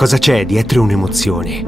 Cosa c'è dietro un'emozione?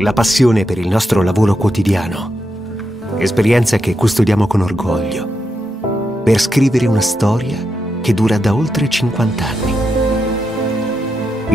La passione per il nostro lavoro quotidiano. Esperienza che custodiamo con orgoglio. Per scrivere una storia che dura da oltre 50 anni.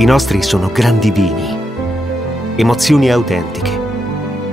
I nostri sono grandi vini. Emozioni autentiche,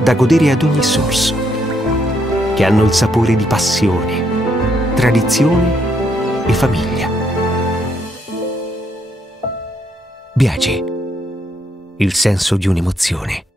da godere ad ogni sorso, che hanno il sapore di passione, tradizione e famiglia. Biagi, il senso di un'emozione.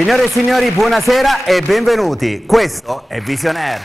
Signore e signori, buonasera e benvenuti. Questo è Visionaire.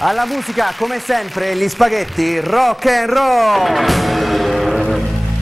Alla musica, come sempre, gli spaghetti rock and roll.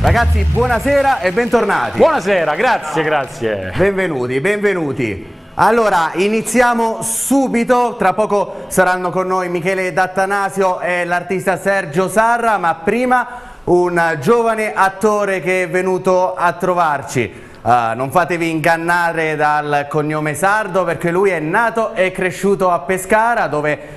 Ragazzi, buonasera e bentornati. Buonasera, grazie, grazie. Benvenuti, benvenuti. Allora, iniziamo subito, tra poco saranno con noi Michele D'Attanasio e l'artista Sergio Sarra, ma prima un giovane attore che è venuto a trovarci. Uh, non fatevi ingannare dal cognome sardo perché lui è nato e cresciuto a Pescara dove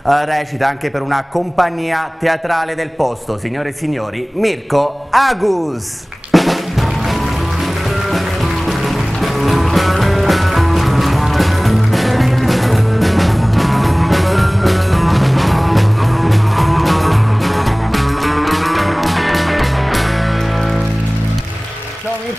uh, recita anche per una compagnia teatrale del posto. Signore e signori, Mirko Agus!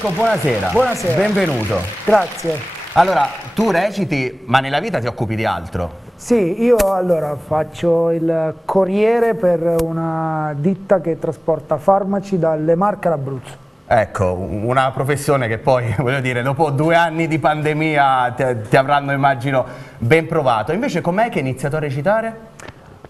Mirko, buonasera. Buonasera. Benvenuto. Grazie. Allora, tu reciti, ma nella vita ti occupi di altro? Sì, io allora faccio il corriere per una ditta che trasporta farmaci dalle Marche all'Abruzzo. Ecco, una professione che poi, voglio dire, dopo due anni di pandemia ti, ti avranno, immagino, ben provato. Invece com'è che hai iniziato a recitare?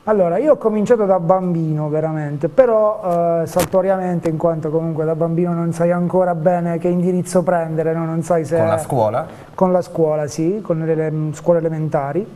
Allora, io ho cominciato da bambino veramente, però eh, saltuariamente, in quanto comunque da bambino non sai ancora bene che indirizzo prendere, no? non sai se... Con la scuola? Con la scuola, sì, con le, le scuole elementari.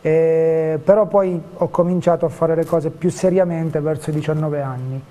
E, però poi ho cominciato a fare le cose più seriamente verso i 19 anni.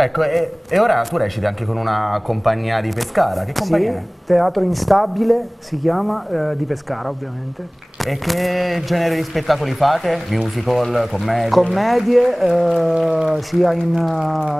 Ecco, e, e ora tu reciti anche con una compagnia di Pescara. Che compagnia Sì, è? Teatro Instabile si chiama, eh, di Pescara ovviamente. E che genere di spettacoli fate? Musical, commedia? Commedie eh, sia in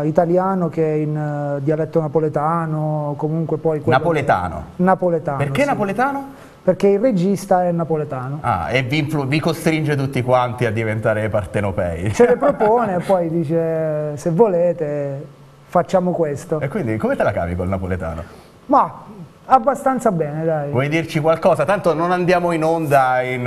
eh, italiano che in eh, dialetto napoletano, comunque poi... Napoletano? Napoletano. Perché sì. napoletano? Perché il regista è napoletano. Ah, e vi, vi costringe tutti quanti a diventare partenopei. Ce le propone e poi dice se volete facciamo questo. E quindi come te la cavi col napoletano? Ma abbastanza bene dai. Vuoi dirci qualcosa? Tanto non andiamo in onda in,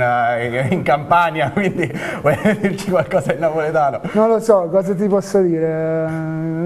eh, in Campania, quindi vuoi dirci qualcosa in napoletano? Non lo so, cosa ti posso dire?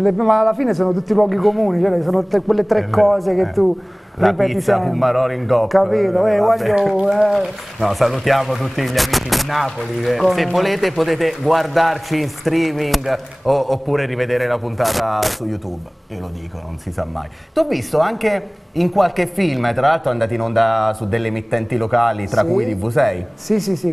Le- ma alla fine sono tutti luoghi comuni, cioè sono te- quelle tre È vero, cose che eh. tu La pizza. Pummarolo in gop. Capito? Eh, vabbè. voglio, eh, No, salutiamo tutti gli amici di Napoli. Come se volete potete guardarci in streaming o- oppure rivedere la puntata su YouTube. Io lo dico, non si sa mai. Ti ho visto anche in qualche film, tra l'altro andati in onda su delle emittenti locali, tra Sì. cui TV6. Sì, sì, sì,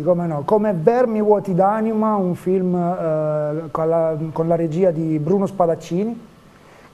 come no. Come Vermi vuoti d'anima, un film eh, con, la, con la regia di Bruno Spadaccini,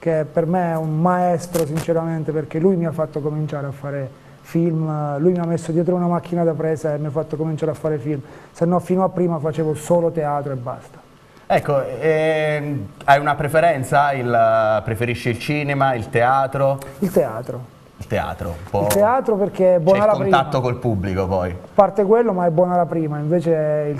che per me è un maestro sinceramente perché lui mi ha fatto cominciare a fare film, lui mi ha messo dietro una macchina da presa e mi ha fatto cominciare a fare film, se no fino a prima facevo solo teatro e basta. Ecco, ehm, hai una preferenza? Il- preferisci il cinema, il teatro? Il teatro. Il teatro, un po'. Il teatro perché è C'è buona il la prima. contatto col pubblico poi. A parte quello, ma è buona la prima, invece il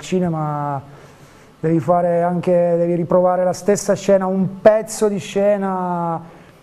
cinema devi fare anche, devi riprovare la stessa scena, un pezzo di scena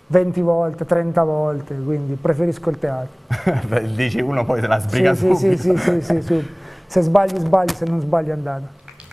20 volte, 30 volte, quindi preferisco il teatro. Dici uno poi se la sbriga sì, subito. sì, sì, sì, sì. Se sbagli, sbagli, se non sbagli andata.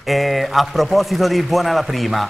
E a proposito di Buona la Prima,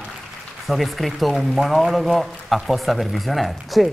so che hai scritto un monologo apposta per Visionaire. Sì,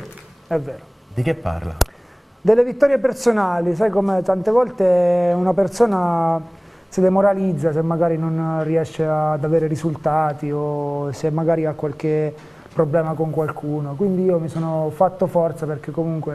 è vero. Di che parla? Delle vittorie personali, sai come tante volte una persona si demoralizza se magari non riesce ad avere risultati o se magari ha qualche problema con qualcuno, quindi io mi sono fatto forza perché comunque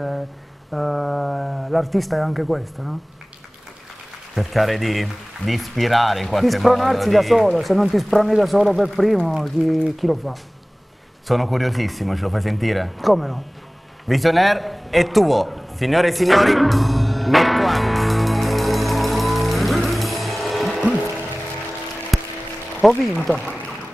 eh, l'artista è anche questo, no? Cercare di, di ispirare in qualche Di spronarsi modo. da solo, se non ti sproni da solo per primo, chi, chi lo fa? Sono curiosissimo, ce lo fai sentire? Come no? Visionaire è tuo, signore e signori, Ho vinto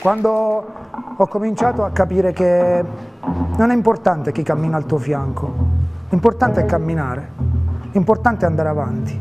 quando ho cominciato a capire che non è importante chi cammina al tuo fianco, l'importante è camminare, l'importante è andare avanti.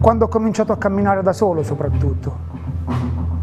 Quando ho cominciato a camminare da solo soprattutto.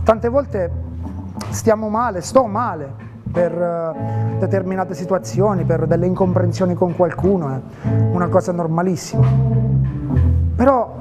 Tante volte stiamo male, sto male per eh, determinate situazioni, per delle incomprensioni con qualcuno, è una cosa normalissima. Però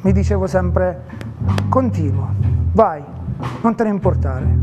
mi dicevo sempre, continua, vai, non te ne importare.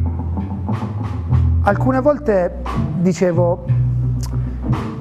Alcune volte dicevo,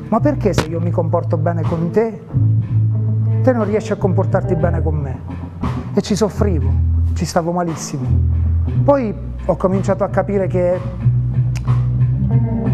ma perché se io mi comporto bene con te, te non riesci a comportarti bene con me? E ci soffrivo, ci stavo malissimo. Poi ho cominciato a capire che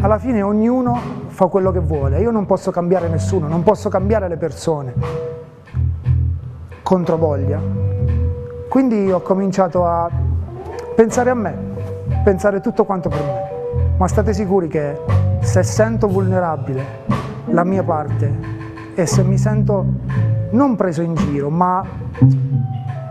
alla fine ognuno fa quello che vuole, io non posso cambiare nessuno, non posso cambiare le persone contro voglia. Quindi ho cominciato a pensare a me, pensare tutto quanto per me. Ma state sicuri che se sento vulnerabile la mia parte e se mi sento non preso in giro, ma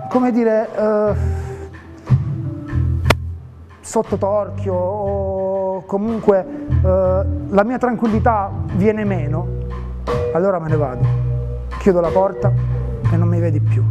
come dire eh, sotto torchio o comunque eh, la mia tranquillità viene meno, allora me ne vado, chiudo la porta e non mi vedi più.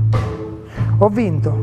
Ho vinto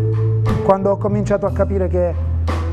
quando ho cominciato a capire che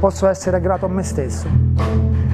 posso essere grato a me stesso.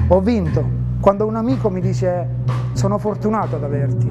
Ho vinto quando un amico mi dice sono fortunato ad averti.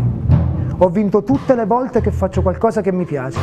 Ho vinto tutte le volte che faccio qualcosa che mi piace,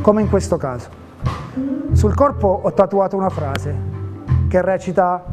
come in questo caso. Sul corpo ho tatuato una frase che recita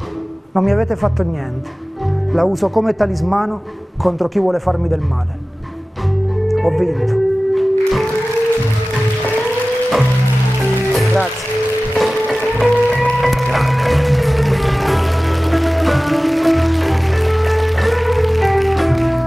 non mi avete fatto niente, la uso come talismano contro chi vuole farmi del male. Ho vinto.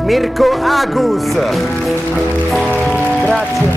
Mirko Agus. Grazie.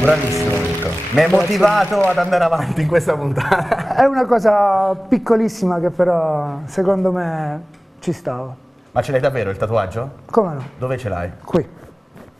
Bravissimo Mirko. Mi hai motivato ad andare avanti in questa puntata. È una cosa piccolissima che però secondo me ci stava. Ma ce l'hai davvero il tatuaggio? Come no? Dove ce l'hai? Qui.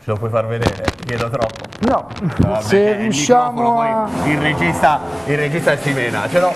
Ce lo puoi far vedere? Chiedo troppo. No, Vabbè, se riusciamo a... il regista, il regista si mena. Ce l'ho.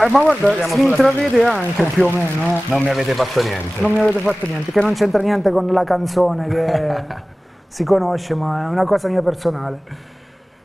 Eh, ma guarda, Vediamo si intravede anche più o meno. eh. Non mi avete fatto niente. Non mi avete fatto niente, che non c'entra niente con la canzone che si conosce, ma è una cosa mia personale.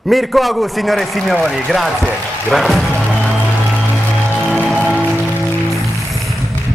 Mirko Agus, signore e signori, grazie. Grazie.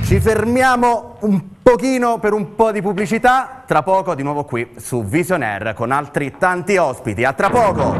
Ci fermiamo un pochino per un po' di pubblicità, tra poco di nuovo qui su Visionaire con altri tanti ospiti. A tra poco!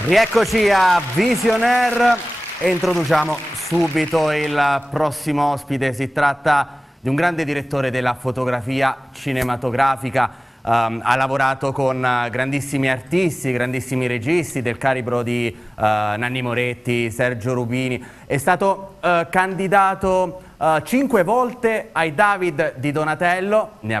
Rieccoci a Visionaire e introduciamo subito il prossimo ospite. Si tratta di un grande direttore della fotografia cinematografica, um, ha lavorato con uh, grandissimi artisti, grandissimi registi del calibro di uh, Nanni Moretti, Sergio Rubini, è stato uh, candidato cinque volte ai David di Donatello, ne ha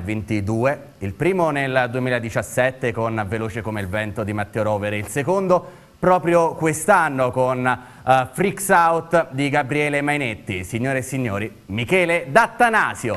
vinti due, il primo nel 2017 con Veloce come il vento di Matteo Rovere, il secondo proprio quest'anno con uh, Freaks Out di Gabriele Mainetti. Signore e signori, Michele D'Attanasio.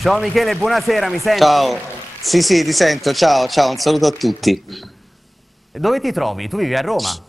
Ciao Michele, buonasera, mi senti? Ciao, sì sì ti sento, ciao, ciao, un saluto a tutti. Dove ti trovi? Tu vivi a Roma?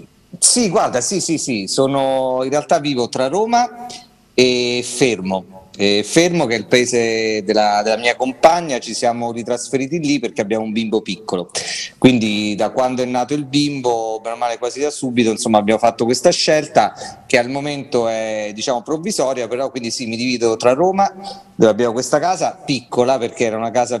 Sì, guarda, sì, sì, sì, sono in realtà vivo tra Roma e Fermo. E Fermo, che è il paese della, della, mia compagna, ci siamo ritrasferiti lì perché abbiamo un bimbo piccolo. Quindi da quando è nato il bimbo, per male quasi da subito, insomma, abbiamo fatto questa scelta che al momento è diciamo provvisoria, però quindi sì, mi divido tra Roma, dove abbiamo questa casa piccola perché era una casa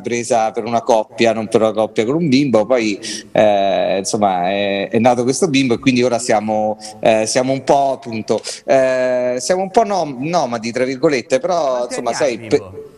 presa per una coppia, non per una coppia con un bimbo, poi eh, insomma è, è, nato questo bimbo e quindi ora siamo, eh, siamo un po' appunto, eh, siamo un po' nom- nomadi tra virgolette, però insomma sai... Pe-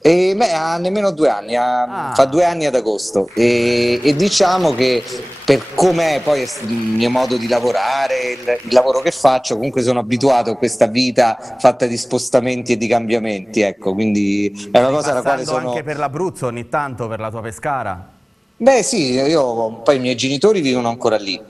e beh, ha nemmeno due anni, ha, ah. fa due anni ad agosto e, e diciamo che per com'è poi il mio modo di lavorare, il, il, lavoro che faccio, comunque sono abituato a questa vita fatta di spostamenti e di cambiamenti, ecco, quindi è una cosa alla quale sono... anche per l'Abruzzo ogni tanto, per la tua Pescara? Beh sì, io poi i miei genitori vivono ancora lì,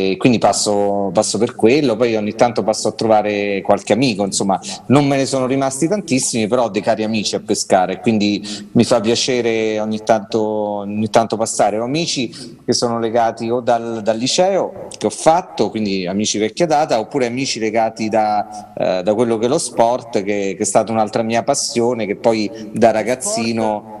quindi passo, passo, per quello, poi ogni tanto passo a trovare qualche amico, insomma non me ne sono rimasti tantissimi, però ho dei cari amici a pescare, quindi mi fa piacere ogni tanto, ogni tanto passare. Ho amici che sono legati o dal, dal, liceo che ho fatto, quindi amici vecchia data, oppure amici legati da, eh, da quello che è lo sport, che, che è stata un'altra mia passione, che poi da ragazzino...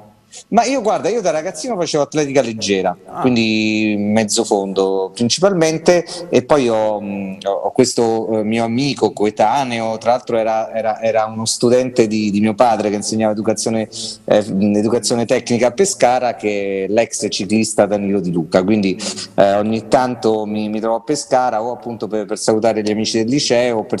Ma io guarda, io da ragazzino facevo atletica leggera, ah. quindi mezzo fondo principalmente e poi ho, ho questo eh, mio amico coetaneo, tra l'altro era, era, era uno studente di, di, mio padre che insegnava educazione, eh, educazione, tecnica a Pescara che è l'ex ciclista Danilo Di Luca, quindi eh, ogni tanto mi, mi, trovo a Pescara o appunto per, per, salutare gli amici del liceo o per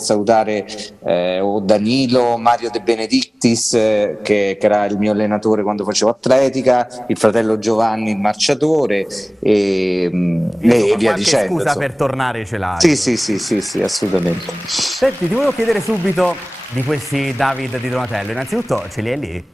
salutare eh, o Danilo, Mario De Benedictis eh, che, che era il mio allenatore quando facevo atletica, il fratello Giovanni il marciatore e, mm, e via dicendo. scusa insomma. per tornare ce l'hai. Sì, sì, sì, sì, sì, assolutamente. Senti, ti volevo chiedere subito di questi David di Donatello. Innanzitutto ce li hai lì?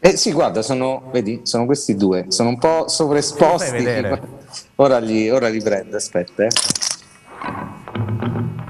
Eh sì, guarda, sono, vedi, sono questi due, sono un po' sovraesposti. Ora li, ora li prendo, aspetta. Eh.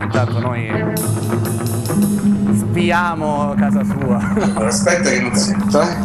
Intanto noi spiamo casa sua. Aspetta che non sento, eh.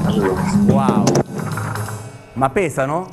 Wow. Ma pesano?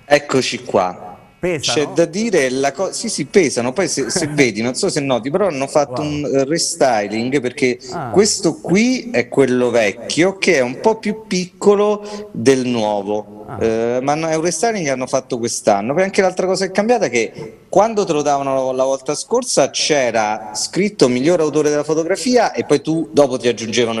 Eccoci qua. Pesano? C'è da dire, la co- sì sì pesano, poi se, se vedi, non so se noti, però hanno fatto wow. un restyling perché ah. questo qui è quello vecchio che è un po' più piccolo del nuovo, ah. eh, ma è un restyling che hanno fatto quest'anno. Poi anche l'altra cosa che è cambiata è che quando te lo davano la volta scorsa c'era scritto miglior autore della fotografia e poi tu dopo ti aggiungevano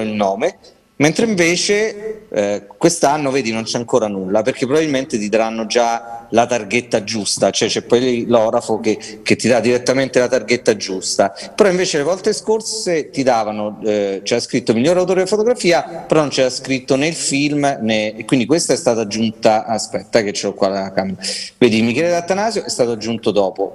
il nome Mentre invece eh, quest'anno, vedi, non c'è ancora nulla, perché probabilmente ti daranno già la targhetta giusta, cioè c'è poi l'orafo che, che ti dà direttamente la targhetta giusta. Però invece le volte scorse ti davano, eh, c'era scritto miglior autore di fotografia, però non c'era scritto né il film né... E quindi questa è stata aggiunta, aspetta che ce l'ho qua la camera. Vedi, Michele D'Attanasio è stato aggiunto dopo,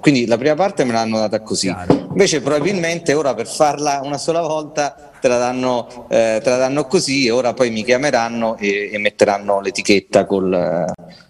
quindi la prima parte me l'hanno data così. Invece probabilmente ora per farla una sola volta te la danno, eh, te la danno così e ora poi mi chiameranno e, e metteranno l'etichetta col,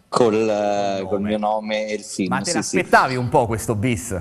col, col, mio nome e il film. Ma te sì, l'aspettavi sì. un po' questo bis?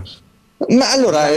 Ma allora...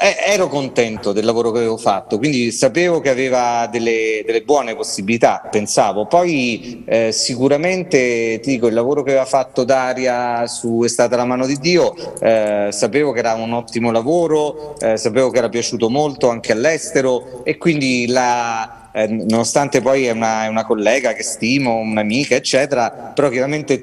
Eh, ero contento del lavoro che avevo fatto, quindi sapevo che aveva delle, delle buone possibilità, pensavo. Poi eh, sicuramente ti dico, il lavoro che aveva fatto Daria su È stata la mano di Dio, eh, sapevo che era un ottimo lavoro, eh, sapevo che era piaciuto molto anche all'estero e quindi la, eh, nonostante poi è una, è una, collega che stimo, un'amica, eccetera, però chiaramente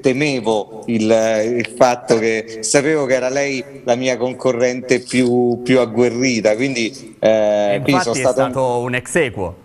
temevo il, il, fatto che sapevo che era lei la mia concorrente più, più agguerrita, quindi, eh, quindi sono stato, è stato un ex equo.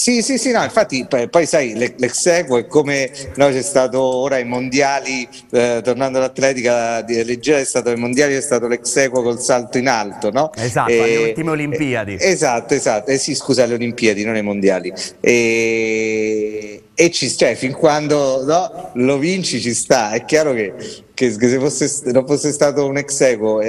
Sì, sì, sì, no, infatti poi, poi sai, l'ex equo è come no, c'è stato ora ai mondiali, eh, tornando all'atletica di leggera, è stato ai mondiali, è stato l'ex equo col salto in alto, no? Esatto, e, alle ultime Olimpiadi. esatto, esatto, eh sì, scusa, alle Olimpiadi, non ai mondiali. E, e ci, cioè, fin quando no, lo vinci ci sta, è chiaro che che, se fosse, non fosse stato un ex equo e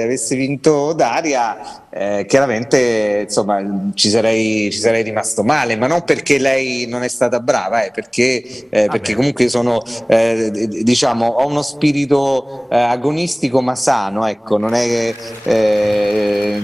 avesse vinto Daria, eh, chiaramente insomma, ci, sarei, ci, sarei, rimasto male, ma non perché lei non è stata brava, eh, perché, eh, perché, comunque sono, eh, diciamo, ho uno spirito eh, agonistico ma sano, ecco, non è, eh,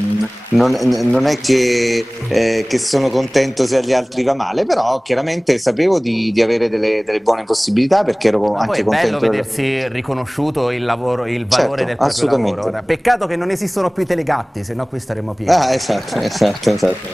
non, non è che, che, sono contento se agli altri va male, però chiaramente sapevo di, di avere delle, delle, buone possibilità perché ero ma anche contento. È bello vedersi riconosciuto il, lavoro, il valore certo, del proprio lavoro. Peccato che non esistono più i telegatti, se no qui staremmo pieni. Ah, esatto, esatto, esatto.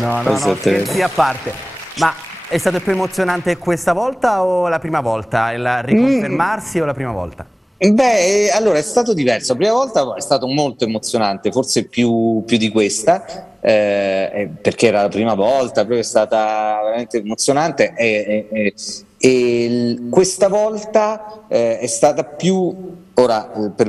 no, no, no, scherzi a parte. Ma è stato più emozionante questa volta o la prima volta? Il riconfermarsi mm. o la prima volta? Beh, allora è stato diverso. La prima volta è stato molto emozionante, forse più, più di questa, eh, eh perché era la prima volta, proprio è stata veramente emozionante. E, e, e questa volta eh, è stata più Ora, eh, per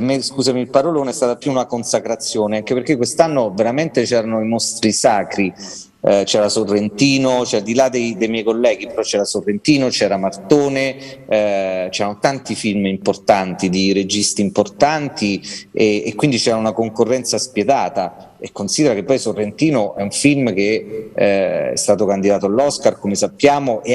me, scusami il parolone, è stata più una consacrazione, anche perché quest'anno veramente c'erano i mostri sacri eh, c'era Sorrentino, cioè, di là dei, dei, miei colleghi, però c'era Sorrentino, c'era Martone, eh, c'erano tanti film importanti di registi importanti e, e quindi c'era una concorrenza spietata. E considera che poi Sorrentino è un film che eh, è stato candidato all'Oscar come sappiamo e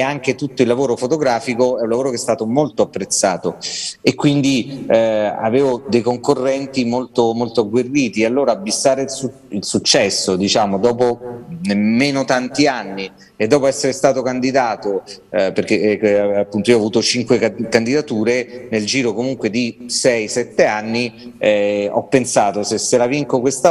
anche tutto il lavoro fotografico è un lavoro che è stato molto apprezzato. E quindi eh, avevo dei concorrenti molto, molto agguerriti. Allora bissare il, su- il successo diciamo dopo nemmeno tanti anni e dopo essere stato candidato eh, perché eh, appunto io ho avuto cinque candidature nel giro comunque di 6-7 anni eh, ho pensato se se la vinco questa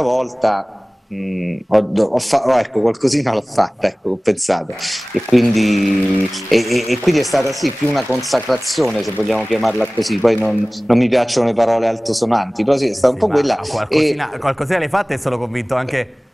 volta Mm, ho, ho fa- oh, ecco, qualcosina l'ho fatta, ecco, ho pensato. E quindi, e, e, e quindi, è stata sì più una consacrazione, se vogliamo chiamarla così. Poi non, non mi piacciono le parole altosonanti, però sì, è stata sì, un po' quella. Qualcosina, e... qualcosina l'hai fatta e sono convinto anche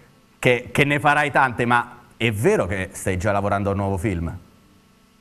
che, che ne farai tante, ma è vero che stai già lavorando a un nuovo film?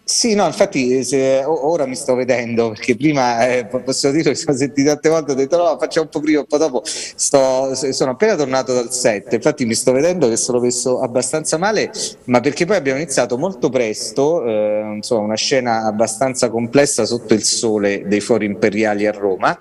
Sì, no, infatti se, ora mi sto vedendo perché prima eh, posso dire che sono sentito tante volte ho detto no, facciamo un po' prima, un po' dopo. Sto, sono appena tornato dal set, infatti mi sto vedendo che sono messo abbastanza male, ma perché poi abbiamo iniziato molto presto, eh, insomma, una scena abbastanza complessa sotto il sole dei fori imperiali a Roma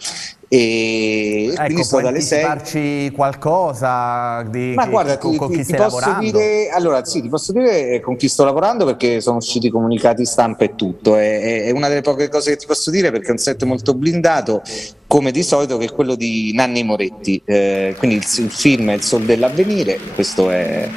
e ecco, quindi sto dalle 6 farci qualcosa di ma guarda con, ti, con chi ti, ti posso dire, allora sì ti posso dire con chi sto lavorando perché sono usciti i comunicati stampa e tutto. È, è, una delle poche cose che ti posso dire perché è un set molto blindato come di solito che è quello di Nanni Moretti. Eh, quindi il, il film è il sol dell'avvenire questo è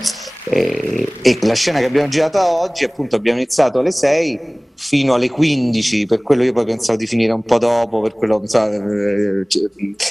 eh, e la scena che abbiamo girato oggi appunto abbiamo iniziato alle 6 fino alle 15, per quello io poi pensavo di finire un po' dopo, per quello, so, eh,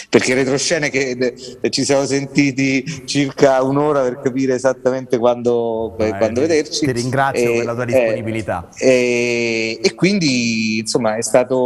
perché retroscene che eh, ci siamo sentiti circa un'ora per capire esattamente quando, ah, quando eh, vederci. Ti ringrazio e, per la tua disponibilità. E, e, quindi insomma è stato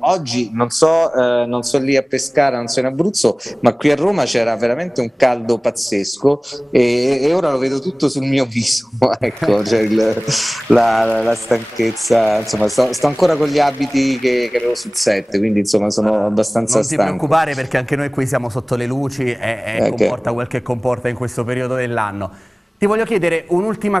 oggi, non so, eh, non so lì a Pescara, non so in Abruzzo, ma qui a Roma c'era veramente un caldo pazzesco e, e ora lo vedo tutto sul mio viso, ecco, cioè il, la, la stanchezza abbastanza, insomma, sto, sto, ancora con gli abiti che, che avevo sul set, quindi insomma sono abbastanza non stanco. Ti preoccupare perché anche noi qui siamo sotto le luci e, e okay. comporta quel che comporta in questo periodo dell'anno. Ti voglio chiedere un'ultima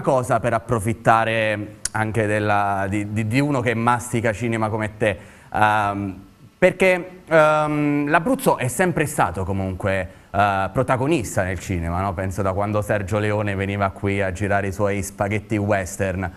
cosa per approfittare anche della, di, di, di, uno che mastica cinema come te, um, perché um, l'Abruzzo è sempre stato comunque uh, protagonista nel cinema, no? penso da quando Sergio Leone veniva qui a girare i suoi spaghetti western,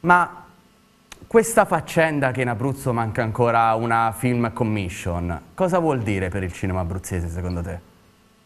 ma questa faccenda che in Abruzzo manca ancora una film commission, cosa vuol dire per il cinema abruzzese secondo te?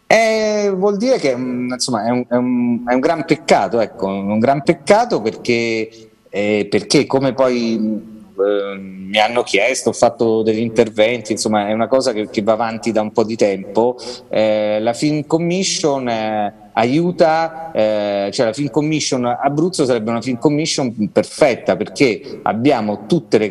Eh, vuol dire che mm, insomma, è, un, è, un, è, un, gran peccato, ecco, un gran peccato perché, eh, perché come poi eh, mi hanno chiesto, ho fatto degli interventi, insomma è una cosa che, che va avanti da un po' di tempo. Eh, la Film Commission eh, aiuta, eh, cioè la Film Commission Abruzzo sarebbe una Film Commission perfetta perché abbiamo tutte le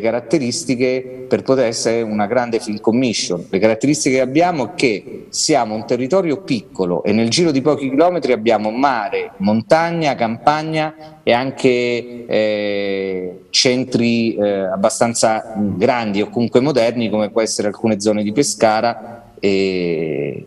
caratteristiche per poter essere una grande Film Commission. Le caratteristiche che abbiamo è che siamo un territorio piccolo e nel giro di pochi chilometri abbiamo mare, montagna, campagna e anche eh, centri eh, abbastanza grandi o comunque moderni come può essere alcune zone di Pescara e,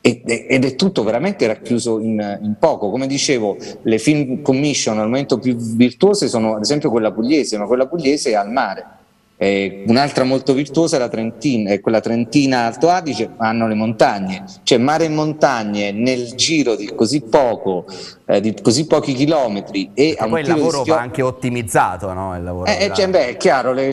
ed è tutto veramente racchiuso in, in, poco. Come dicevo, le film commission al momento più virtuose sono ad esempio quella pugliese, ma quella pugliese è al mare. Eh, un'altra molto virtuosa è Trentina, è quella Trentina Alto Adige, hanno le montagne, cioè mare e montagne nel giro di così poco, eh, di così pochi chilometri e a poi il lavoro va anche ottimizzato, no? Il lavoro eh, cioè, beh, è chiaro, le,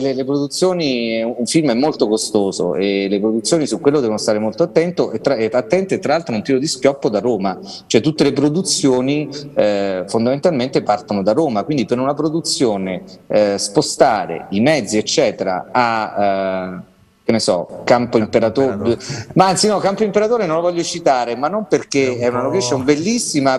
le, le, produzioni, un film è molto costoso e le produzioni su quello devono stare molto attento e tra, e attente tra l'altro un tiro di schioppo da Roma, cioè tutte le produzioni eh, fondamentalmente partono da Roma, quindi per una produzione eh, spostare i mezzi eccetera eccetera, a eh, che ne so, Campo Imperatore, ma anzi no, Campo Imperatore non lo voglio citare, ma non perché è, un è una location bellissima,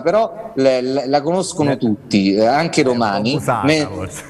però le, le, la conoscono tutti, eh, anche i romani, usata,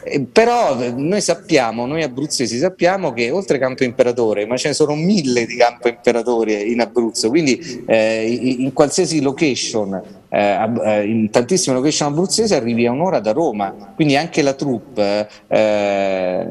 eh, però noi sappiamo, noi abruzzesi sappiamo che oltre Campo Imperatore, ma ce ne sono mille di Campo Imperatore in Abruzzo, quindi eh, in qualsiasi location eh, eh, in tantissime location abruzzesi arrivi a un'ora da Roma, quindi anche la troupe eh,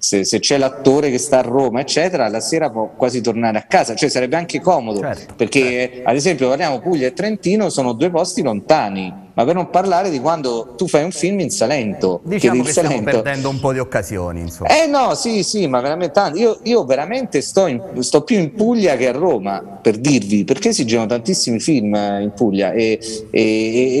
se, se, c'è l'attore che sta a Roma, eccetera, la sera può quasi tornare a casa, cioè sarebbe anche comodo, certo, perché certo. ad esempio parliamo Puglia e Trentino sono due posti lontani, ma per non parlare di quando tu fai un film in Salento. Diciamo che, che Salento... stiamo perdendo un po' di occasioni, insomma. Eh no, sì, sì, ma veramente tanto. Io, io veramente sto, in, sto, più in Puglia che a Roma, per dirvi, perché si girano tantissimi film eh, in Puglia e, e, e,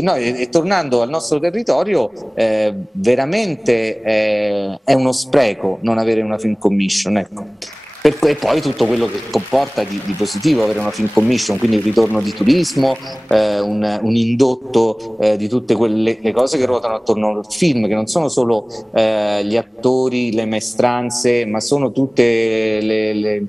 no, e tornando al nostro territorio, eh, veramente eh, è uno spreco non avere una film commission, ecco e poi tutto quello che comporta di, di, positivo avere una film commission, quindi il ritorno di turismo, eh, un, un, indotto eh, di tutte quelle cose che ruotano attorno al film, che non sono solo eh, gli attori, le maestranze, ma sono tutte le, le,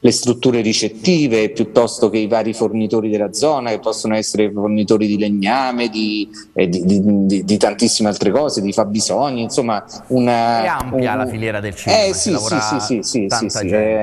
le, strutture ricettive piuttosto che i vari fornitori della zona, che possono essere fornitori di legname, di, eh, di, di tantissime altre cose, di fabbisogni, insomma una... È ampia un... la filiera del cinema. Eh sì, sì, sì, sì, sì, sì, sì, sì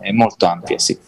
è, molto ampia, sì.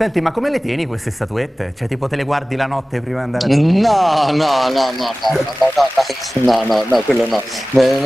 Senti, ma come le tieni queste statuette? Cioè, tipo te le guardi la notte prima di andare a dormire? No, no, no, no, no, no, no, no, quello no.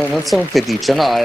Non sono un feticcio, no.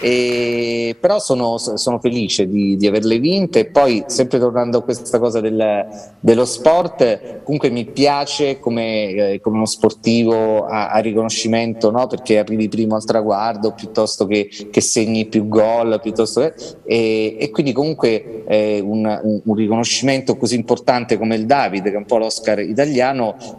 Eh, però sono, sono felice di, di, averle vinte. E poi, sempre tornando a questa cosa del, dello sport, comunque mi piace come, eh, come uno sportivo a, a riconoscimento, no? Perché arrivi primo al traguardo piuttosto che, che segni più gol, piuttosto che, e, e quindi comunque eh, un, un, un riconoscimento riconoscimento così importante come il Davide, che è un po' l'Oscar italiano,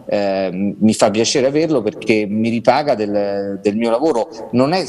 eh, mi fa piacere averlo perché mi ripaga del, del mio lavoro. Non è,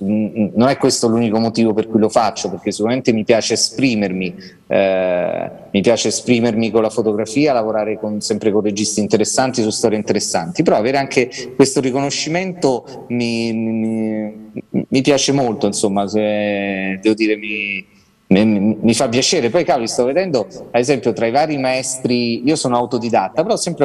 non è, questo l'unico motivo per cui lo faccio, perché sicuramente mi piace esprimermi, eh, mi piace esprimermi con la fotografia, lavorare con, sempre con registi interessanti su storie interessanti, però avere anche questo riconoscimento mi, mi, mi piace molto, insomma, se, devo dire mi mi, fa piacere. Poi, cavoli, sto vedendo, ad esempio, tra i vari maestri, io sono autodidatta, però ho sempre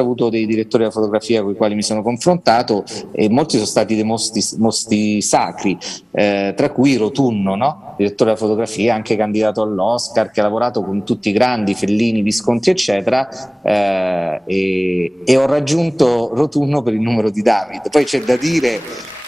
avuto dei direttori della fotografia con i quali mi sono confrontato e molti sono stati dei mostri, mostri sacri, eh, tra cui Rotunno, no? direttore della fotografia, anche candidato all'Oscar, che ha lavorato con tutti i grandi, Fellini, Visconti, eccetera, eh, e, e ho raggiunto Rotunno per il numero di David. Poi c'è da dire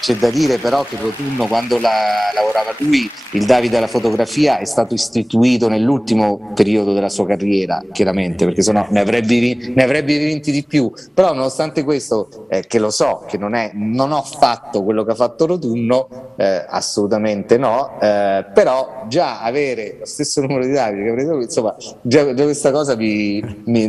c'è da dire però che Rotunno quando la, lavorava lui, il Davide alla fotografia è stato istituito nell'ultimo periodo della sua carriera, chiaramente, perché sennò ne avrebbe, ne avrebbe vinti di più. Però nonostante questo, eh, che lo so, che non, è, non, ho fatto quello che ha fatto Rotunno, eh, assolutamente no, eh, però già avere lo stesso numero di Davide che avrei insomma, già, già, questa cosa mi, mi,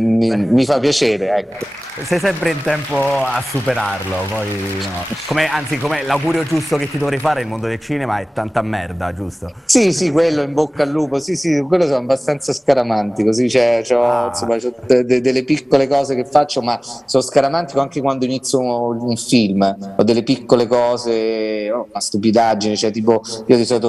mi, mi fa piacere. Ecco. Sei sempre in tempo a superarlo, poi no. Come, anzi, come l'augurio giusto che ti dovrei fare nel mondo del cinema è tanta merda, giusto? Sì, sì, quello in bocca al lupo, sì, sì, quello sono abbastanza scaramanti, così cioè, c'ho, ah. insomma, c'ho de- de- delle piccole cose che faccio, ma sono scaramantico anche quando inizio un film, ho delle piccole cose, oh, una stupidità stupidaggini, cioè tipo io di solito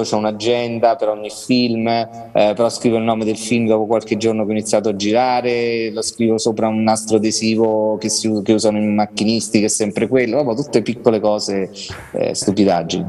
ho un'agenda per ogni film, eh, però scrivo il nome del film dopo qualche giorno che ho iniziato a girare, lo scrivo sopra un nastro adesivo che, si, che usano i macchinisti, che è sempre quello, proprio tutte piccole cose, eh, stupidaggini.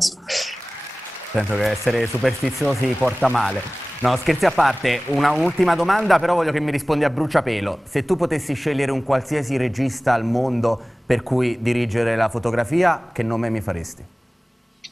Sento che essere superstiziosi porta male. No, scherzi a parte, una ultima domanda, però voglio che mi rispondi a bruciapelo. Se tu potessi scegliere un qualsiasi regista al mondo per cui dirigere la fotografia, che nome mi faresti?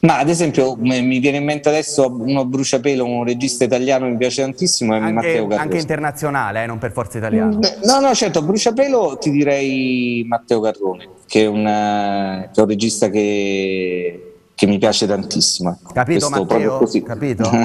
Ma ad esempio mi viene in mente adesso uno bruciapelo, un regista italiano che mi piace tantissimo, è anche, Matteo Carrone. Anche internazionale, eh, non per forza italiano. No, no, certo, bruciapelo ti direi Matteo Carrone, che è un, che è un regista che, che, mi piace tantissimo. Capito Questo, Matteo? Capito?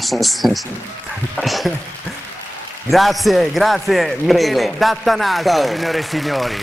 grazie, grazie. Prego. Michele Dattanasio, signore e signori.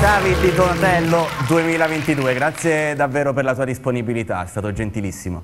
Cavi di Donatello 2022, grazie davvero per la tua disponibilità, è stato gentilissimo.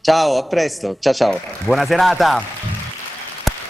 Ciao, a presto, ciao ciao. Buona serata.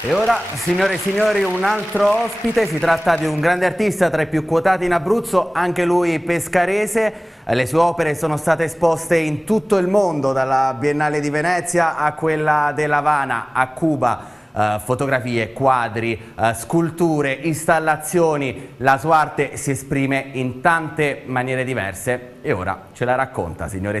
E ora, signore e signori, un altro ospite, si tratta di un grande artista tra i più quotati in Abruzzo, anche lui pescarese. Le sue opere sono state esposte in tutto il mondo, dalla Biennale di Venezia a quella dell'Havana, a Cuba. Uh, fotografie, quadri, uh, sculture, installazioni, la sua arte si esprime in tante maniere diverse e ora ce la racconta, signore e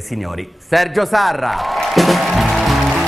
signori, Sergio Sarra.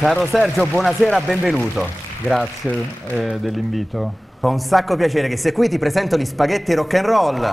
Caro Sergio, buonasera, benvenuto. Grazie eh, dell'invito. Fa un sacco piacere che sei qui, ti presento gli spaghetti rock and roll.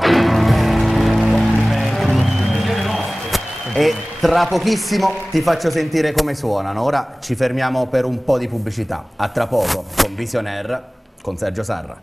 E tra pochissimo ti faccio sentire come suonano. Ora ci fermiamo per un po' di pubblicità. A tra poco con Visionaire con Sergio Sarra.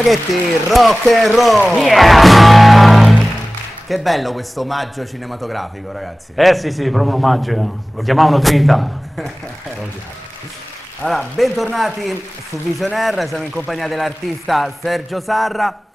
Spaghetti rock and roll. Yeah! Che bello questo omaggio cinematografico, ragazzi. Eh sì, sì, proprio un omaggio. Lo chiamavano Trinità. allora, bentornati su Visionaire, siamo in compagnia dell'artista Sergio Sarra.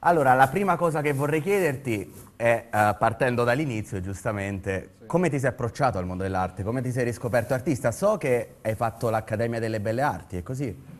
Allora, la prima cosa che vorrei chiederti E uh, partendo dall'inizio, giustamente, sì. come ti sei approcciato al mondo dell'arte? Come ti sei riscoperto artista? So che hai fatto l'Accademia delle Belle Arti, è così?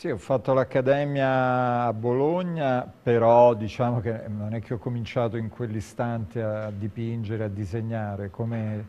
Sì, ho fatto l'Accademia a Bologna, però diciamo che non è che ho cominciato in quell'istante a dipingere, a disegnare, come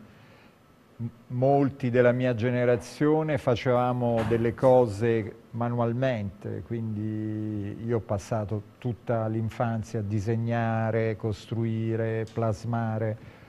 molti della mia generazione facevamo delle cose manualmente, quindi io ho passato tutta l'infanzia a disegnare, costruire, plasmare.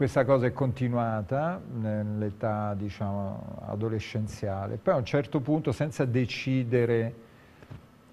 Questa cosa è continuata nell'età diciamo, adolescenziale. Poi a un certo punto, senza decidere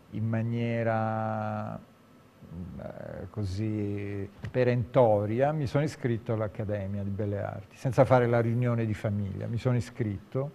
in maniera eh, così perentoria, mi sono iscritto all'Accademia di Belle Arti, senza fare la riunione di famiglia, mi sono iscritto.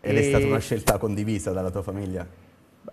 Ed e... è stata una scelta condivisa dalla tua famiglia?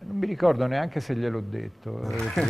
Non mi ricordo neanche se gliel'ho detto, eh,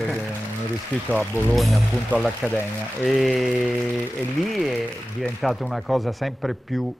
mi ero iscritto a Bologna appunto all'Accademia e, e lì è diventata una cosa sempre più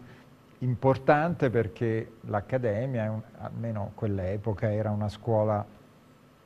importante perché l'Accademia, almeno quell'epoca, era una scuola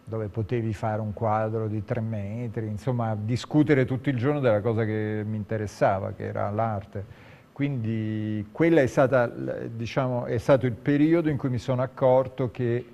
dove potevi fare un quadro di tre metri, insomma discutere tutto il giorno della cosa che mi interessava, che era l'arte. Quindi quello è, diciamo, è stato il periodo in cui mi sono accorto che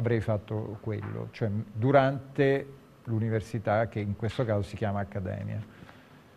avrei fatto quello, cioè durante l'università che in questo caso si chiama Accademia.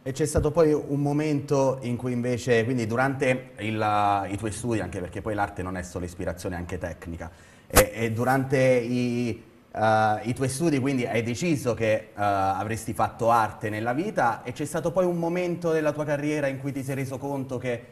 E c'è stato poi un momento in cui invece, quindi durante il, i tuoi studi, anche perché poi l'arte non è solo ispirazione, è anche tecnica, e, e durante i, Uh, i tuoi studi, quindi hai deciso che uh, avresti fatto arte nella vita e c'è stato poi un momento della tua carriera in cui ti sei reso conto che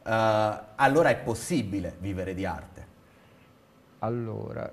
uh, allora è possibile vivere di arte? Allora,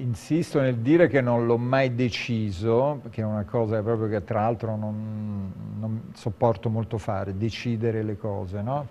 insisto nel dire che non l'ho mai deciso, che è una cosa proprio che tra l'altro non, non, sopporto molto fare, decidere le cose, no?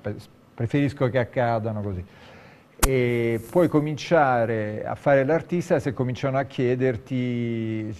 Preferisco che accadano così e puoi cominciare a fare l'artista se cominciano a chiederti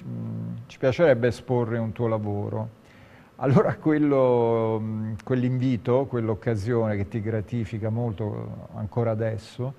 ci piacerebbe esporre un tuo lavoro. Allora quello, quell'invito, quell'occasione che ti gratifica molto ancora adesso,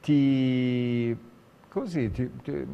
ti, così, ti, ti,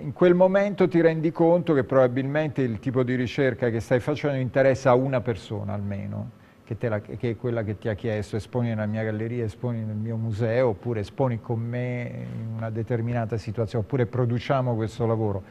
in quel momento ti rendi conto che probabilmente il tipo di ricerca che stai facendo interessa a una persona almeno che, la, che, è quella che ti ha chiesto, esponi nella mia galleria, esponi nel mio museo, oppure esponi con me in una determinata situazione, oppure produciamo questo lavoro.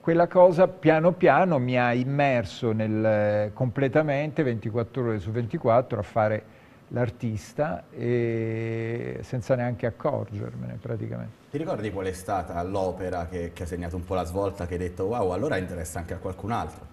Quella cosa piano piano mi ha immerso nel, completamente 24 ore su 24 a fare l'artista senza neanche accorgermene praticamente. Ti ricordi qual è stata l'opera che, che ha segnato un po' la svolta, che hai detto wow, allora interessa anche a qualcun altro?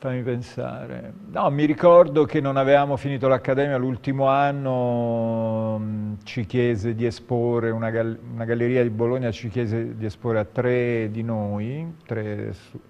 Fammi pensare. No, mi ricordo che non avevamo finito l'accademia l'ultimo anno, mm, ci chiese di esporre, una, gal una, galleria di Bologna ci chiese di esporre a tre di noi, tre stu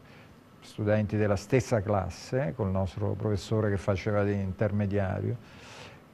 studenti della stessa classe, col nostro professore che faceva di intermediario.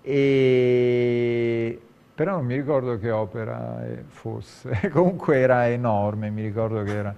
E... Però non mi ricordo che opera fosse, comunque era enorme, mi ricordo che era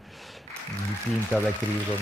dipinta da acrilico,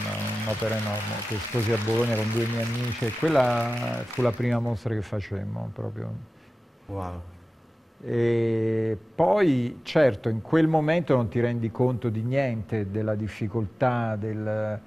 un'opera enorme, che esposi a Bologna con due miei amici e quella fu la prima mostra che facemmo proprio. Wow. E poi certo in quel momento non ti rendi conto di niente, della difficoltà, del,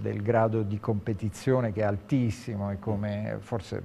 del grado di competizione che è altissimo e come forse,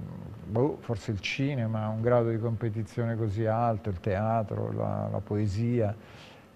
boh, forse il cinema ha un grado di competizione così alto, il teatro, la, la poesia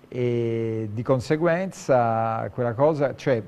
e di conseguenza quella cosa, cioè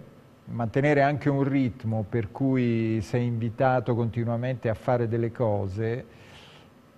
mantenere anche un ritmo per cui sei invitato continuamente a fare delle cose,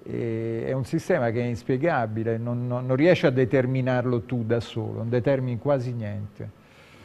eh, è un sistema che è inspiegabile, non, non, non riesci a determinarlo tu da solo, non determini quasi niente.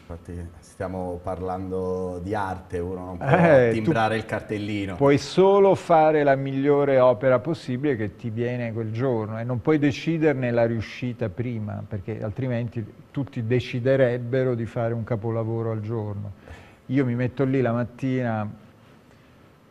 Infatti stiamo parlando di arte, uno non può eh, timbrare il cartellino. Puoi solo fare la migliore opera possibile che ti viene quel giorno e non puoi deciderne la riuscita prima, perché altrimenti tutti deciderebbero di fare un capolavoro al giorno. Io mi metto lì la mattina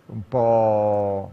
un po'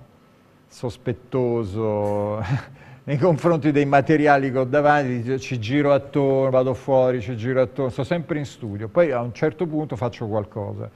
sospettoso nei confronti dei materiali che ho davanti, ci giro attorno, vado fuori, ci giro attorno, sto sempre in studio, poi a un certo punto faccio qualcosa.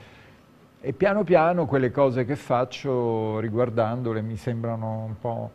E piano piano quelle cose che faccio riguardandole mi sembrano un po'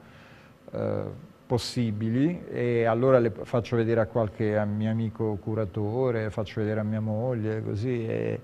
eh, possibili. E allora le faccio vedere a qualche a mio amico curatore, faccio vedere a mia moglie, così, e,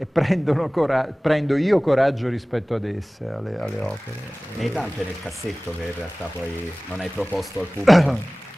e prendo io coraggio rispetto ad esse, alle, alle opere. Ne hai tante nel cassetto che in realtà poi non hai proposto al pubblico?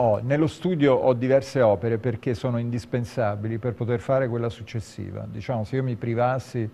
Ho, nello studio ho diverse opere perché sono indispensabili per poter fare quella successiva. Diciamo, se io mi privassi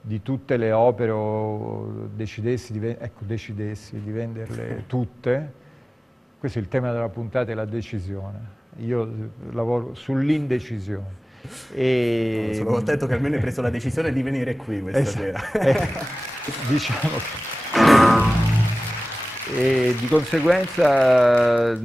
di tutte le opere o decidessi di, ecco, decidessi di venderle tutte, questo è il tema della puntata è la decisione. Io lavoro sull'indecisione. E... Sono contento che almeno hai preso la decisione di venire qui questa esatto. sera. Eh, diciamo che... E di conseguenza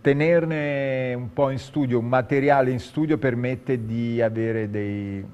tenerne un po' in studio, un materiale in studio permette di avere dei,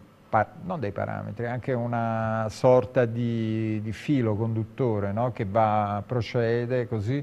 non dei parametri, anche una sorta di, di filo conduttore no? che va, procede così,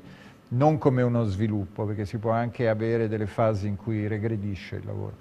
non come uno sviluppo, perché si può anche avere delle fasi in cui regredisce il lavoro,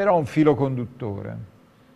però un filo conduttore.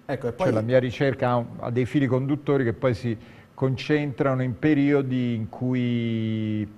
Ecco, poi... cioè, la mia ricerca ha, ha dei fili conduttori che poi si concentrano in periodi in cui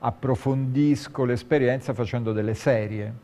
approfondisco l'esperienza facendo delle serie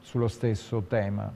sullo stesso tema.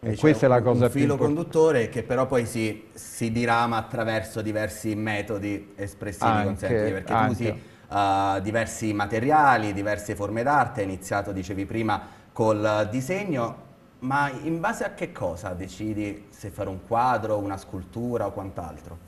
E questa è la cosa un più filo conduttore che però poi si, si, dirama attraverso diversi metodi espressivi anche, perché anche. tu usi uh, diversi materiali, diverse forme d'arte, hai iniziato, dicevi prima, col disegno, ma in base a che cosa decidi se fare un quadro, una scultura o quant'altro?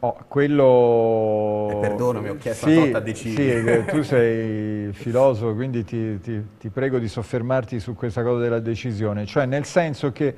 Oh, quello... E perdonami, ho chiesto sì, a decidere. Sì, tu sei filosofo, quindi ti, ti, ti, prego di soffermarti su questa cosa della decisione, cioè nel senso che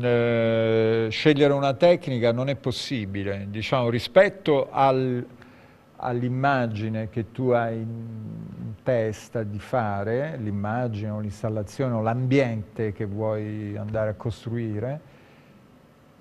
eh, scegliere una tecnica non è possibile, diciamo, rispetto al, all'immagine che tu hai in testa di fare, l'immagine o l'installazione o l'ambiente che vuoi andare a costruire,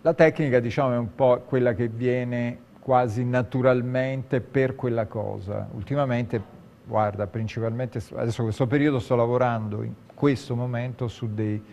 la tecnica diciamo, è un po' quella che viene quasi naturalmente per quella cosa. Ultimamente, guarda, principalmente adesso questo periodo sto lavorando in questo momento su dei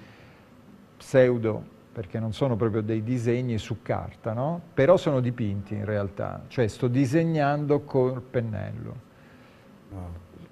pseudo, perché non sono proprio dei disegni su carta, no? però sono dipinti in realtà, cioè sto disegnando col pennello.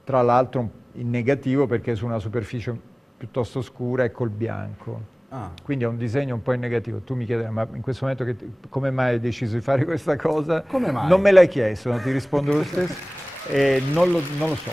Tra l'altro in negativo perché è su una superficie piuttosto scura e col bianco. Ah. Quindi è un disegno un po' in negativo. Tu mi chiedi, ma in questo momento che, come mai hai deciso di fare questa cosa? Come mai? Non me l'hai chiesto, non ti rispondo lo stesso. e non lo, non lo so,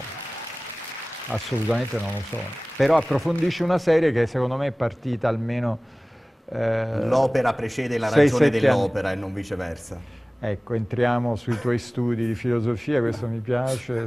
assolutamente non lo so. Però approfondisci una serie che secondo me è partita almeno... Eh, L'opera precede la ragione dell'opera e non viceversa. Ecco, entriamo sui tuoi studi di filosofia, questo mi piace.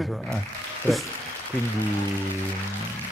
eh, quindi,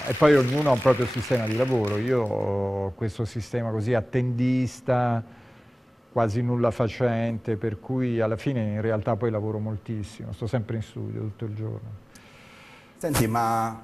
e poi ognuno ha un proprio sistema di lavoro. Io ho questo sistema così attendista, quasi nulla facente, per cui alla fine in realtà poi lavoro moltissimo, sto sempre in studio tutto il giorno. Senti, ma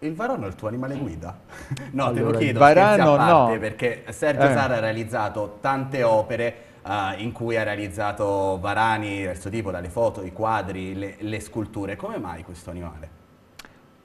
il varano è il tuo animale guida? no, allora, te lo chiedo, varano parte, no. perché Sergio eh. Sara ha realizzato tante opere uh, in cui ha realizzato varani verso tipo dalle foto, i quadri, le, le sculture. Come mai questo animale?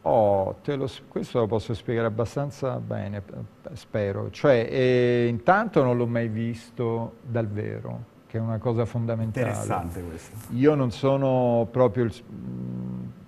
Oh, lo, questo lo posso spiegare abbastanza bene, spero. Cioè, eh, intanto non l'ho mai visto dal vero, che è una cosa fondamentale. Interessante questo. Io non sono proprio il,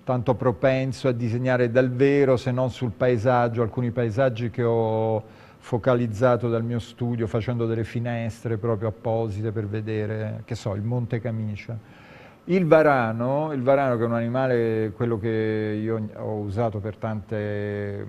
tanto propenso a disegnare dal vero, se non sul paesaggio, alcuni paesaggi che ho focalizzato dal mio studio facendo delle finestre proprio apposite per vedere, che so, il Monte Camicia. Il varano, il varano che è un animale, quello che io ho usato per tante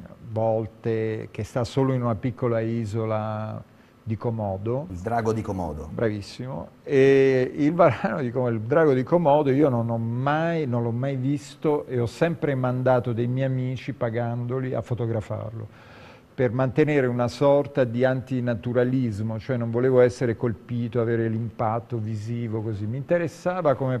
volte, che sta solo in una piccola isola di Comodo. Il drago di Comodo. Bravissimo. E il varano di Comodo, il drago di Comodo io non, ho mai, non l'ho mai visto e ho sempre mandato dei miei amici pagandoli a fotografarlo per mantenere una sorta di antinaturalismo, cioè non volevo essere colpito, avere l'impatto visivo così. Mi interessava come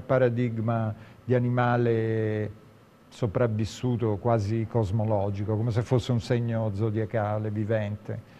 paradigma di animale sopravvissuto, quasi cosmologico, come se fosse un segno zodiacale vivente.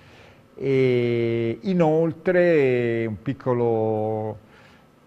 E inoltre un piccolo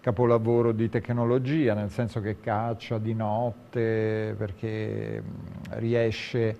capolavoro di tecnologia, nel senso che caccia di notte perché riesce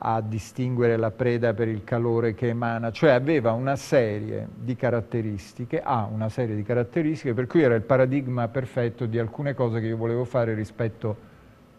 a distinguere la preda per il calore che emana, cioè aveva una serie di caratteristiche, ha una serie di caratteristiche per cui era il paradigma perfetto di alcune cose che io volevo fare rispetto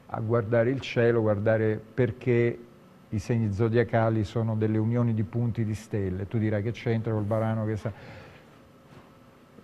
a guardare il cielo, guardare perché i segni zodiacali sono delle unioni di punti di stelle. Tu dirai che c'entra col varano che sa...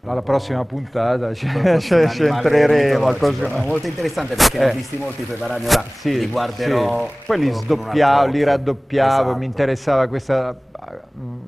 Alla prossima puntata ci, ci, ci entreremo. Prossimo... Molto interessante perché eh. ne ho visti molti i tuoi varani, ora sì, li guarderò. Sì. Poi li sdoppiavo, li raddoppiavo, esatto. mi interessava questa,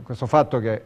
questo fatto che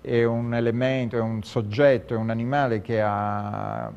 è un elemento, è un soggetto, è un animale che ha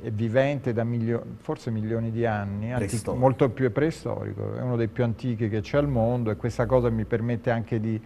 è vivente da milio forse milioni di anni, molto più preistorico, è uno dei più antichi che c'è al mondo e questa cosa mi permette anche di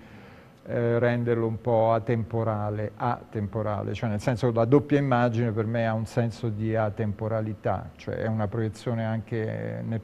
eh, renderlo un po' atemporale, atemporale, cioè nel senso che la doppia immagine per me ha un senso di atemporalità, cioè è una proiezione anche nel,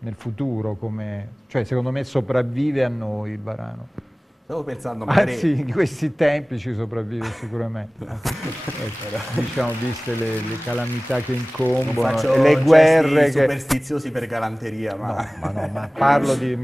nel futuro, come, cioè secondo me sopravvive a noi il varano. Stavo pensando magari... Ah, sì, in questi tempi ci sopravvive sicuramente. ecco, diciamo, viste le, le, calamità che incombono le guerre che... superstiziosi per galanteria, ma... No, ma, no, ma parlo di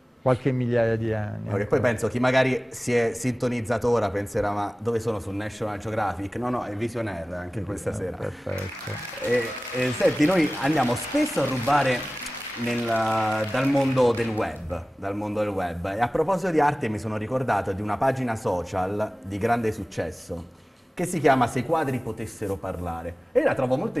qualche migliaia di anni. Ecco. Poi penso chi magari si è sintonizzato ora penserà ma dove sono su National Geographic? No, no, è Visionaire anche questa sera. Perfetto. E, e, senti, noi andiamo spesso a rubare nel, dal, mondo del web, dal mondo del web. E a proposito di arte mi sono ricordato di una pagina social di grande successo che si chiama Se i quadri potessero parlare. E la trovo molto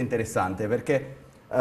interessante perché uh,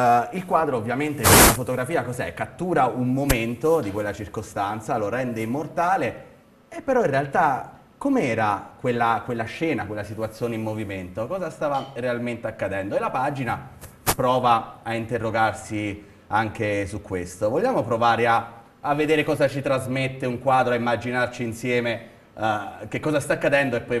il quadro ovviamente una fotografia cos'è? Cattura un momento di quella circostanza, lo rende immortale e però in realtà com'era quella, quella scena, quella situazione in movimento? Cosa stava realmente accadendo? E la pagina prova a interrogarsi anche su questo. Vogliamo provare a, a vedere cosa ci trasmette un quadro, a immaginarci insieme uh, che cosa sta accadendo e poi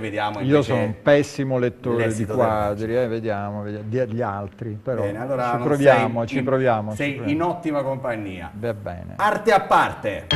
vediamo Io sono un pessimo lettore di quadri, eh, vediamo, vediamo, gli altri, però bene, allora ci proviamo, ci in, proviamo. Sei ci proviamo. in ottima compagnia. Va bene. Arte a parte.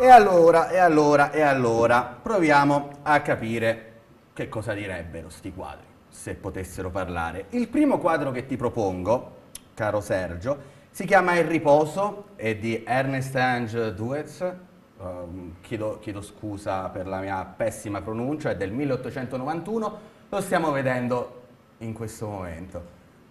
E allora, e allora, e allora, proviamo a capire che cosa direbbero sti quadri se potessero parlare. Il primo quadro che ti propongo, caro Sergio, si chiama Il riposo, è di Ernest Ange Duetz, um, chiedo, chiedo, scusa per la mia pessima pronuncia, è del 1891, lo stiamo vedendo in questo momento.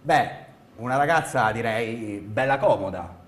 Beh, una ragazza direi bella comoda,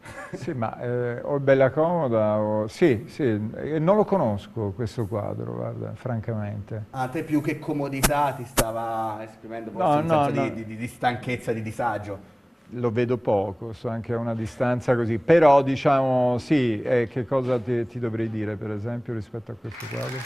sì, ma eh, o Bella Comoda o... Sì, sì, non lo conosco questo quadro, guarda, francamente. A te più che comodità ti stava esprimendo no, un no, senso no. Di, di, di stanchezza, di disagio? Lo vedo poco, so anche a una distanza così, però diciamo sì, eh, che cosa ti, ti, dovrei dire per esempio rispetto a questo quadro?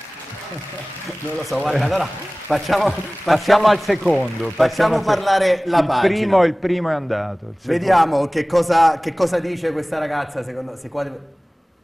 non lo so, guarda, allora facciamo, facciamo, passiamo al secondo. Facciamo parlare la il pagina. Primo, il primo è andato. Vediamo che cosa, che cosa, dice questa ragazza secondo se quadri...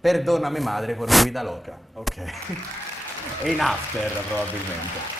Perdonami madre con vita loca, ok. e in after probabilmente.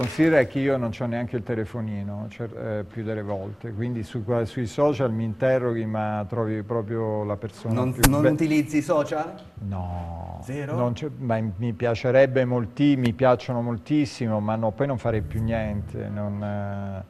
Considera che io non ho neanche il telefonino cioè, eh, più delle volte, quindi su, sui social mi interroghi ma trovi proprio la persona non. Non utilizzi i social? No. Zero? ma mi piacerebbe molti, mi piacciono moltissimo, ma no, poi non farei più niente. Non, eh,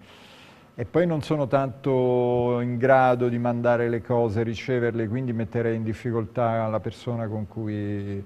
e poi non sono tanto in grado di mandare le cose, riceverle, quindi metterei in difficoltà la persona con cui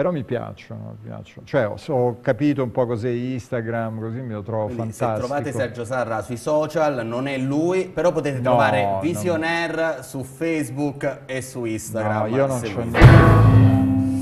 però mi piacciono, mi piacciono. Cioè, ho, ho, capito un po' cos'è Instagram, così mi lo trovo Quindi fantastico. Se trovate Sergio Sarra sui social, non è lui, però potete no, trovare Visionaire no. su Facebook e su Instagram. No, io non, niente,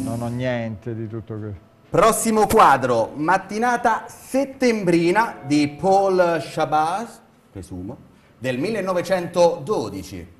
non ho niente di tutto questo. Prossimo quadro, mattinata settembrina di Paul Shabazz, presumo, del 1912.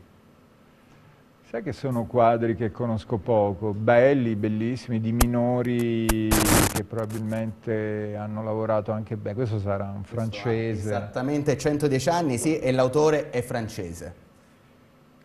Sai che sono quadri che conosco poco, belli, bellissimi, di minori che probabilmente hanno lavorato anche bene. Questo sarà un francese. Esattamente, 110 anni, sì, e l'autore è francese.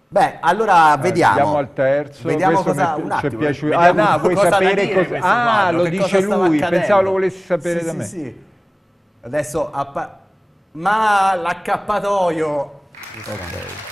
Beh, allora eh, vediamo. Andiamo al terzo. Vediamo Questo cosa un attimo, piaciuto. Ah, no, vuoi sapere cosa... Ah, lo dice lui, pensavo lo volessi sapere sì, da sì, me. Sì. Adesso appa... Ma l'accappatoio. Ok.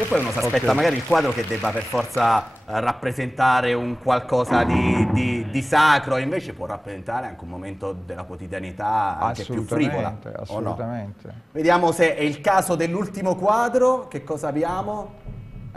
E poi uno si aspetta okay. magari il quadro che debba per forza eh, rappresentare un qualcosa di, di, di, sacro, invece può rappresentare anche un momento della quotidianità anche più frivola. Assolutamente. No? Vediamo se è il caso dell'ultimo quadro, che cosa abbiamo?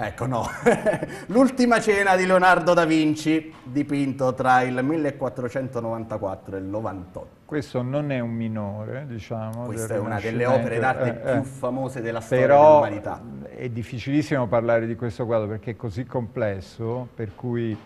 Ecco, no. L'ultima cena di Leonardo da Vinci, dipinto tra il 1494 e il 98. Questo non è un minore, diciamo. Questa è una delle opere d'arte eh, eh. più famose della storia Però dell'umanità. è difficilissimo parlare di questo quadro perché è così complesso, per cui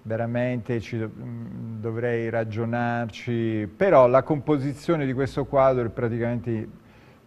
veramente ci mh, dovrei ragionarci. Però la composizione di questo quadro è praticamente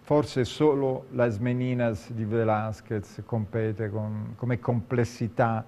forse solo Las Meninas di Velázquez compete con- come complessità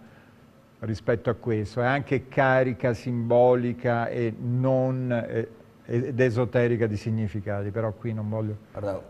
rispetto a questo, è anche carica simbolica e non eh, ed esoterica di significati, però qui non voglio... Guarda,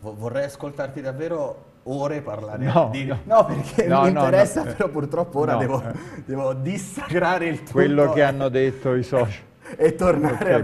vo- vorrei ascoltarti davvero ore parlare No, di... no. perché No, mi no, interessa, no. però purtroppo ora No, devo, devo dissacrare il tutto Quello che hanno detto i social. E tornare Ok, a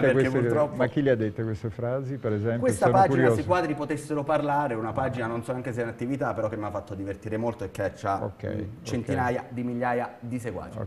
dette perché queste, purtroppo... ma chi le ha dette queste frasi, per esempio? Questa Sono pagina curioso. sui quadri potessero parlare, una pagina non so anche se è in attività, però che mi ha fatto divertire molto e che ha Ok, centinaia di migliaia di seguaci.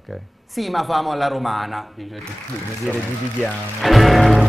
Sì, ma famo alla romana. dice- come dire dividiamo,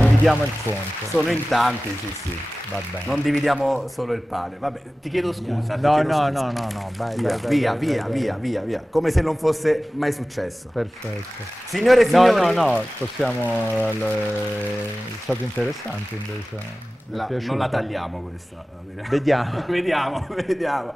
dividiamo il conto. Sono in tanti, sì, sì. Va bene. Non dividiamo solo il pane. Vabbè, ti chiedo scusa. No, chiedo no, scusa. no, no, no, vai, Via, vai, vai, via, vai, via, via, via, via. Come se non fosse mai successo. Perfetto. Signore e No, signori, no, no, possiamo... l- È stato interessante invece. la- non la tagliamo questa. Vediamo. vediamo, vediamo.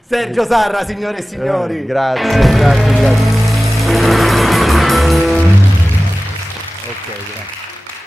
Sergio Sarra, signore e signori. Eh, grazie, grazie, grazie.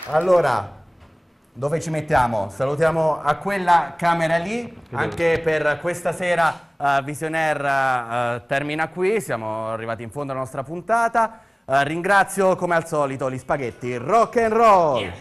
Allora, dove ci mettiamo? Salutiamo a quella camera lì, anche per questa sera eh, Visionaire eh, termina qui, siamo arrivati in fondo alla nostra puntata. Eh, ringrazio come al solito gli spaghetti rock and roll.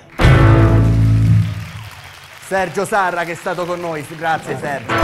Sergio Sarra che è stato con noi, grazie Sergio.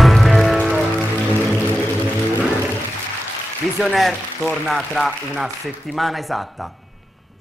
Visionaire torna tra una settimana esatta.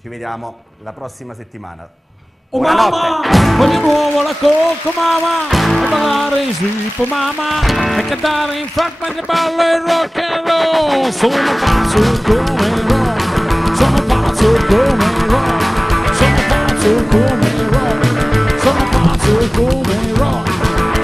Ci vediamo la prossima settimana. Oh Buonanotte. mamma, voglio nuovo la cocco mamma, e ballare in slip mamma, e cantare in frac mentre ballo il rock and roll. Sono pazzo come rock, sono pazzo come rock, sono pazzo come rock, sono pazzo come rock,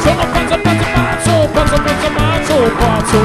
sono pazzo, pazzo, pazzo, pazzo, pazzo, pazzo, pazzo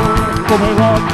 come rock.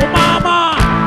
Oh mamma,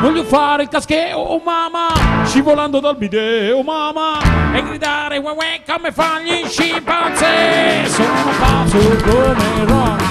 voglio fare il cascheo, oh mamma, scivolando dal bidet, oh mamma, e gridare uè uè come fanno gli scimpanzé. Sono pazzo come rock,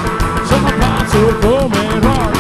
sono pazzo come rock,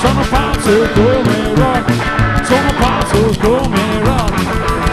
sono pazzo come rock, sono pazzo come rock,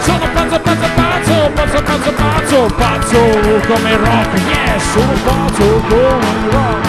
sono pazzo, pazzo, pazzo, pazzo, pazzo, pazzo, pazzo come rock, yes, sono pazzo come rock,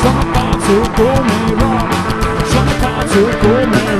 sono pazzo come rock. Sono pazzo come rock,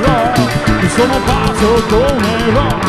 sono pazzo come rock,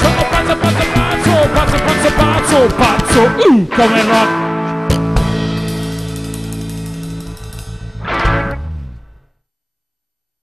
sono pazzo, pazzo, pazzo, pazzo, pazzo, pazzo, pazzo, uh, come rock.